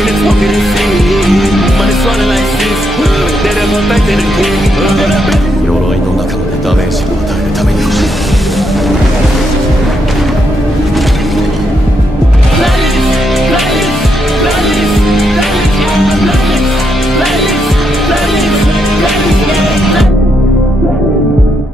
Walking it's talking and. Money's running like this. They never back to the.